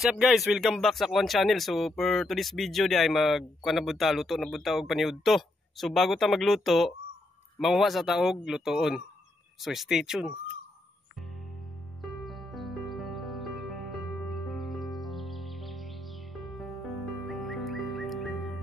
What's up guys? Welcome back sa Kwan channel. So for today's video di ay mag kuan na bunta luto na bunta og paniud to. So bago ta magluto, manguha sa taog lutoon. So stay tuned.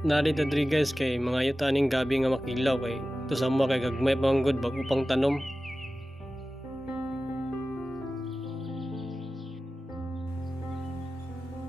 Narito diri guys kay mga yutaning gabi nga makilaw kay to sa mo kay gagmay panggod bag upang tanom.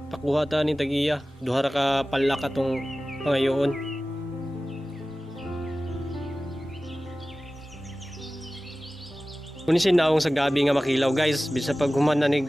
Pakuha ta ni tagiya duha ra ka palaka tong pangayoon Kuni sinaong sa gabi nga makilaw guys. Bisa pag human na ni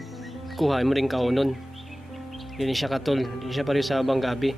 kuha mo ring kaunon Dili siya katol, dili siya pare sa abang gabi.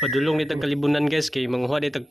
Padulong ni tag kalibunan guys kay manguha di tag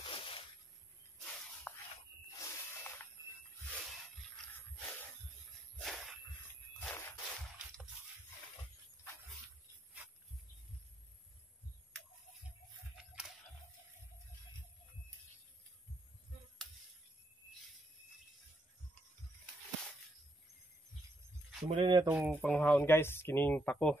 Sumuli na itong panghaon guys, kining pako.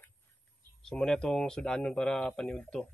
Sumuli na itong sudanon para paniud to.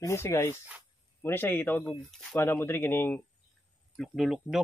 Yun siya guys. Muna siya itawag og kuha na mo diri kining lukdo-lukdo.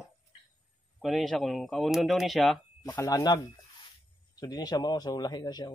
Kuha na siya kung kaunon daw ni siya makalanag. So din siya mao so lahi na siya.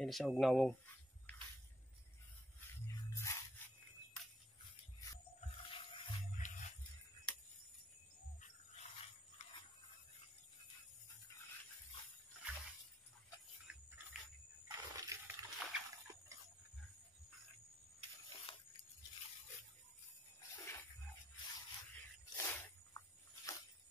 Hindi siya og nawong.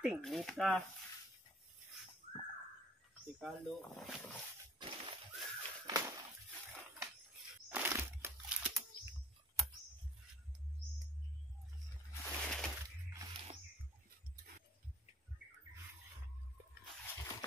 Tinita. Si.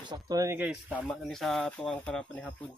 So, sakto na ni guys, tama na ni sa tuwang para panihapon.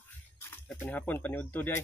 Ay panihapon, paniudto di ay.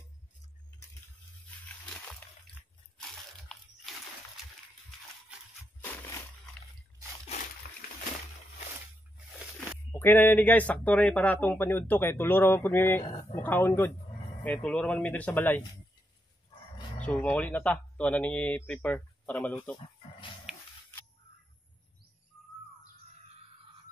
Okay na ni guys, sakto ni para atong paniudto kay tuluro man pud mi mukaon good. Kay tuluro man mi sa balay. So mauli na ta, tuwa na ni prepare para maluto.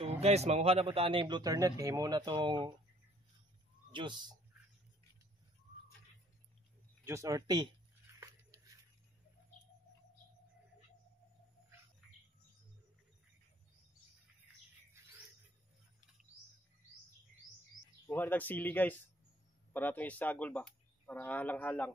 So guys, manguha na po tayo ng blue turnet kay mo na tong juice. Juice or tea. Kuha na tag sili guys. Para itong isagol ba? Para halang-halang.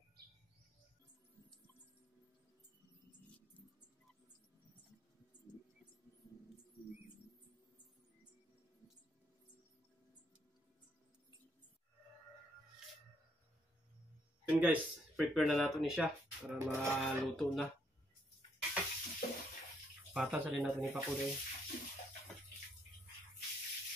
Yun guys, prepare na natin siya para maluto na. Patan sa natin ni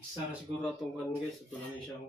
isa na siguro atong kan guys ito lang siyang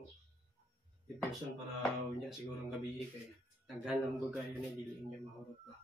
depression para niya siguro ang gabi kay taghan lang gagayo ni dili niya mahurot ba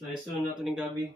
Slice na natin ng gabi.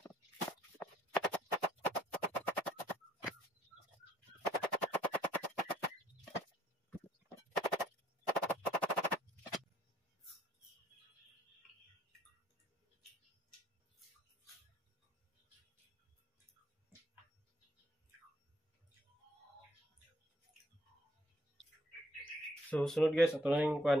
So sunod guys, ato na yung kwan.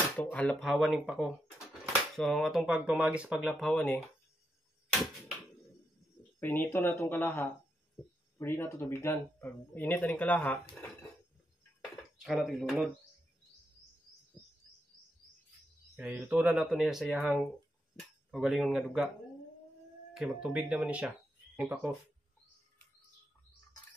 Ito halaphawan ning pako. So ang atong pagpamagi sa paglaphawan eh. Pinito na itong kalaha. Pwede na ito tubigan. Pag init na ning kalaha, saka natin lunod. Kaya luto na nato niya sa iyahang pagalingon nga duga. Kaya magtubig naman ni siya. Yung pako.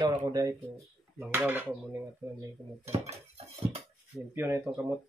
Manghilaw na ko dahil ko. Manghilaw na ko muna nga ito na yung kamot. Limpyo na itong kamot.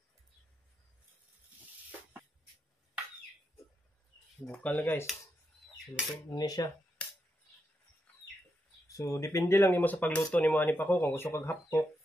Bukal na guys. Luto na siya. So, depende lang nimo sa pagluto nimo ani pa ko kung gusto kag hapkok.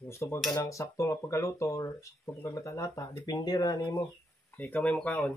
Gusto pag ka ng sakto nga pagkaluto or sakto pag lata-lata, depende ra nimo. Kay kamay mo kaon.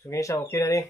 So, ganyan siya. Okay na ni.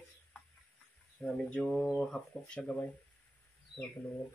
Uh, medyo half-cook siya gamay. So, tulungan.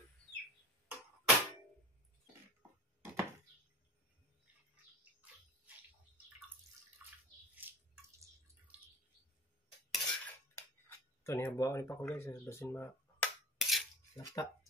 Ito, nihabuan ni pa ko guys. Basin ma lata.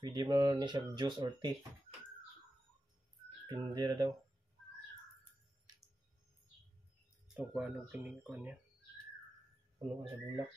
Pwede mo ni siya juice or tea. Pindi na daw. Ito kung anong pining ko niya. Ano ka sa bulak.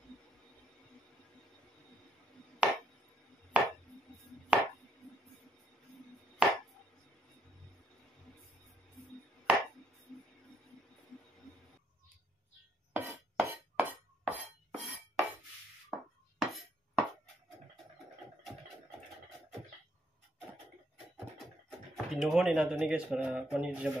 Pinuhon na ni guys para kunin siya ba.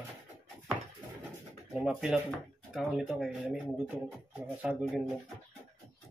Na mapil na to kaon nito kay lami mo gusto makasagol yun mo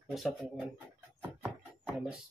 usap ang kuan. Na mas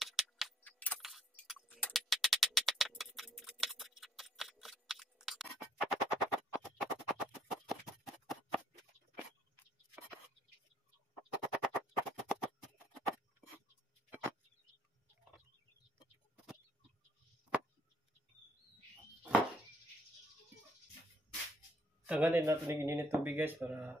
Tanggalin natin yung ininit tubig guys para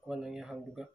kuha ng iyahang duga.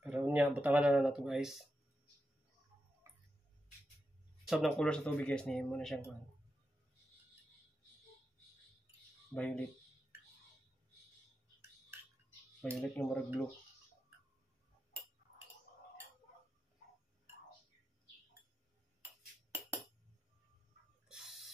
Pero unya, butangan na na nato guys. Sab ng color sa tubig guys, ni mo na siyang kuha. Violet. Violet nga murag blue.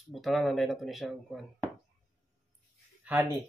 Butangan na na to ni siya kuan honey.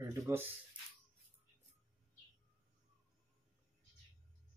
Or dugos.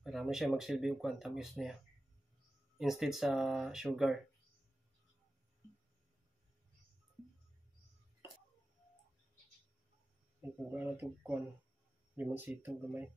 Para mo siya magsilbi og kuan tamis niya. Instead sa sugar. Kung gaano ito kung limon sito gamay.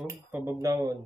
So, pabagnawon.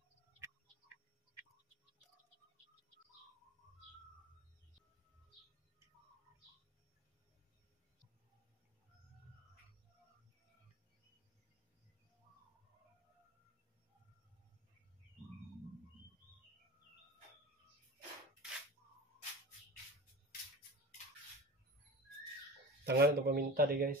Tangan ito paminta di guys.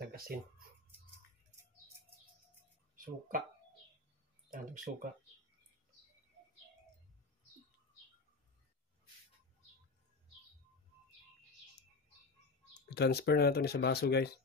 Tagasin. Suka. Yan, suka. transfer na nato ni sa guys.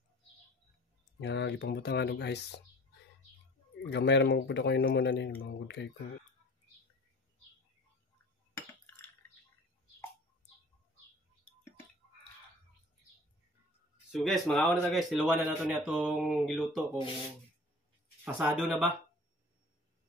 Nga gipangbutangan og ice. Gamay ra mo pud ako inom na ni mga good kay ko. Guys, mga na ta guys, tiluwan na nato ni atong giluto kung pasado na ba?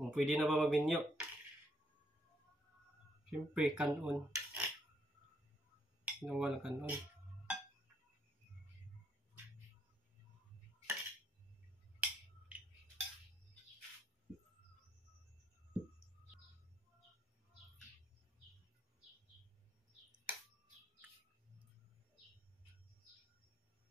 Kung pwede na ba mabinyo. Siyempre, kanon. Nawala kanon.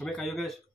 No me cayó que es.